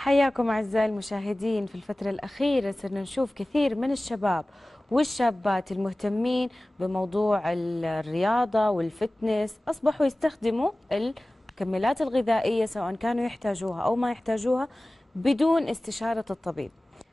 حياكم أعزائي المشاهدين في الفترة الأخيرة. صرنا نشوف كثير من الشباب والشابات المهتمين بموضوع الرياضة والفتنس. أصبحوا يستخدموا المكملات الغذائية سواء كانوا يحتاجوها أو ما يحتاجوها بدون استشارة الطبيب.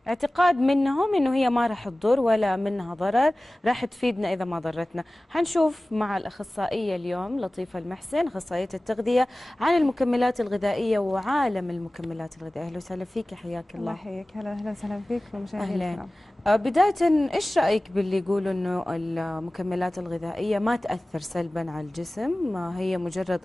اعتقاد منهم إنه هي ما راح تضر ولا منها ضرر راح تفيدنا إذا ما ضرتنا. حنشوف مع الأخصائية اليوم لطيفة المحسن أخصائية التغذية عن المكملات الغذائية وعالم المكملات الغذائية. أهلا وسهلا فيك حياك الله. الله يحييك. هلا أهلا وسهلا فيك ومشاهدينا. آه، بداية إيش رأيك باللي يقولوا إنه المكملات الغذائية ما تأثر سلبا على الجسم؟ آه، هي مجرد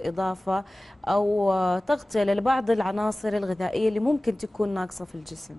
إضافة أو آه، تغطية لبعض العناصر الغذائية اللي ممكن تكون ناقصة في الجسم.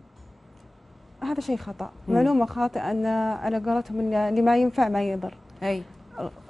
هذا شيء خطأ. مم. معلومة خاطئة أن على قولتهم إن اللي ما ينفع ما يضر. أي.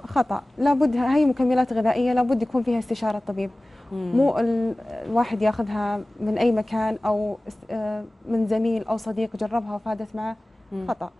خطأ. لابد هي مكملات غذائية لابد يكون فيها استشارة طبيب مم. مو ال- الواحد ياخذها من أي مكان أو آه، من زميل أو صديق جربها وفادت معه. مم. خطأ.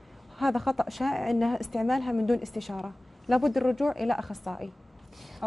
هذا خطأ شائع انها استعمالها من دون استشارة. لابد الرجوع إلى أخصائي.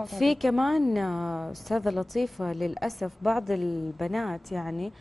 في. كمان آه، أستاذة لطيفة للأسف بعض البنات يعني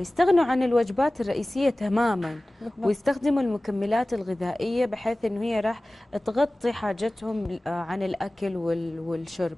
يستغنوا عن الوجبات الرئيسية تماما. ويستخدموا المكملات الغذائية بحيث إنه هي راح تغطي حاجتهم آه، عن الأكل وال- والشرب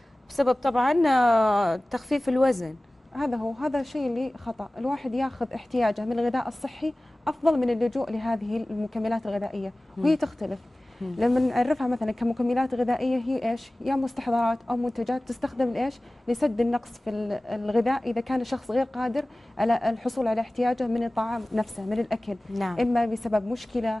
بسبب طبعا آه، تخفيف الوزن هذا هو هذا الشيء اللي خطأ الواحد ياخذ احتياجه من الغذاء الصحي أفضل من اللجوء لهذه المكملات الغذائية وهي. تختلف. لما نعرفها مثلا كمكملات غذائية هي إيش؟ يا مستحضرات أو منتجات تستخدم لإيش؟ لسد النقص في ال- الغذاء. إذا كان الشخص غير قادر على الحصول على احتياجه من الطعام نفسه من الأكل. نعم. إما بسبب مشكلة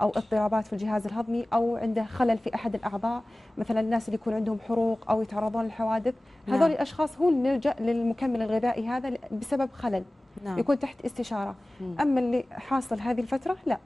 أو اضطرابات في الجهاز الهضمي أو عنده خلل في أحد الأعضاء. مثلا الناس اللي يكون عندهم حروق أو يتعرضون للحوادث. نعم. هذول الأشخاص هو اللي نلجأ للمكمل الغذائي هذا بسبب خلل. نعم. يكون تحت استشارة. مم. أما اللي حاصل هذه الفترة لا.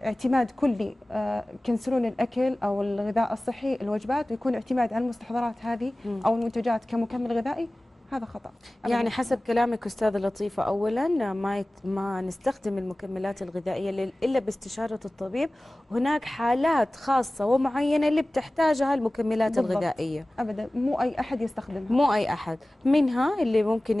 اعتماد كلي آه، كنسلون الأكل أو الغذاء الصحي الوجبات ويكون اعتماد على المستحضرات هذه. أو المنتجات كمكمل غذائي. هذا خطأ. يعني. حسب كلامك أستاذة لطيفة اولا ما يت- ما نستخدم المكملات الغذائية إلا باستشارة الطبيب. هناك حالات خاصة ومعينة اللي بتحتاجها المكملات بالضبط. الغذائية. ابدا. مو أي أحد يستخدمها. مو أي أحد. منها اللي ممكن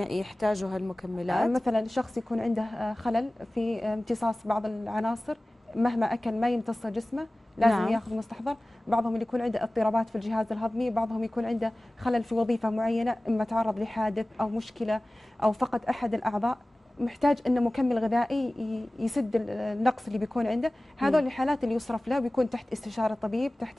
يحتاجها آه، المكملات مثلا شخص يكون عنده آه، خلل في آه، امتصاص بعض العناصر. مهما أكل ما يمتص جسمه لازم نعم. يأخذ مستحضر بعضهم اللي يكون عنده اضطرابات في الجهاز الهضمي بعضهم يكون عنده خلل في وظيفة معينة إما تعرض لحادث أو مشكلة أو فقد أحد الأعضاء محتاج إنه مكمل غذائي يسد ال- النقص اللي بيكون عنده هذول. الحالات اللي يصرف له بيكون تحت استشارة طبيب تحت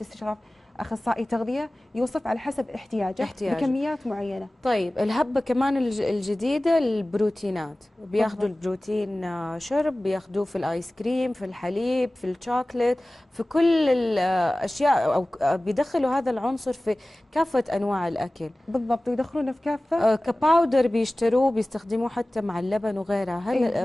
استشاره أخصائي تغذية يوصف على حسب احتياجه, احتياجه. بكميات معينة. طيب الهبة كمان الج- الجديدة البروتينات. بياخذوا. البروتين آه، شرب بياخذوه في الآيس كريم في الحليب في الشوكليت في كل الأشياء أو بيدخلوا هذا العنصر في كافة أنواع الأكل. بالضبط ويدخلونه في كافة. آه، كباودر بيشتروه بيستخدموه حتى مع اللبن وغيرها. هل إيه،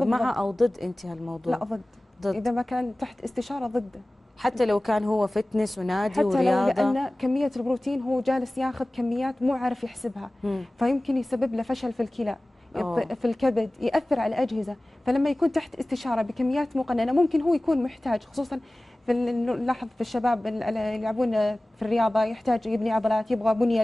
مع. أو ضد انت هالموضوع لا ضد. ضد. إذا ما كان تحت استشارة ضده حتى لو كان هو فتنس ونادي حتى ورياضة لأن كمية البروتين هو جالس ياخذ كميات مو عارف يحسبها مم. فيمكن يسبب له فشل في الكلى أوه. في الكبد يأثر على الأجهزة فلما يكون تحت استشارة بكميات مقننة ممكن هو يكون محتاج خصوصا في نلاحظ في الشباب ال- اللي يلعبون في الرياضة يحتاج يبني عضلات يبغى بنية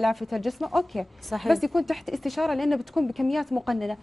لافتة لجسمه أوكي صحيح بس يكون تحت استشارة لأنه بتكون بكميات مقننة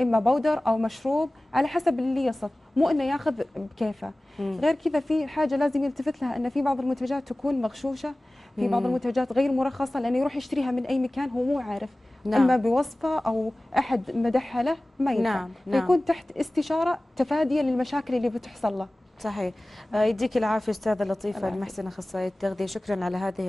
إما بودر أو مشروب على حسب اللي يصف مو إنه ياخذ بكيفه مم. غير كذا في حاجة لازم يلتفت لها ان في بعض المنتجات تكون مغشوشة في بعض. المنتجات غير مرخصة لأنه يروح يشتريها من أي مكان هو مو عارف نعم. إما بوصفة أو أحد مدحها له ما ينفع نعم، نعم. فيكون تحت استشارة تفاديا للمشاكل اللي بتحصل له صحيح. آه، يديك العافية أستاذة لطيفة العافية. المحسن أخصائية التغذية. شكرا على هذه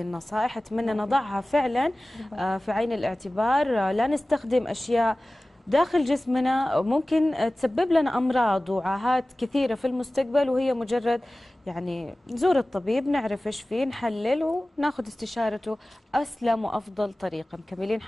النصائح. أتمنى نضعها فعلا آه، في عين الاعتبار. آه، لا نستخدم أشياء داخل جسمنا ممكن تسبب لنا أمراض وعاهات كثيرة في المستقبل وهي مجرد يعني نزور الطبيب نعرف إيش فيه نحلل وناخذ استشارته أسلم وأفضل طريقه مكملين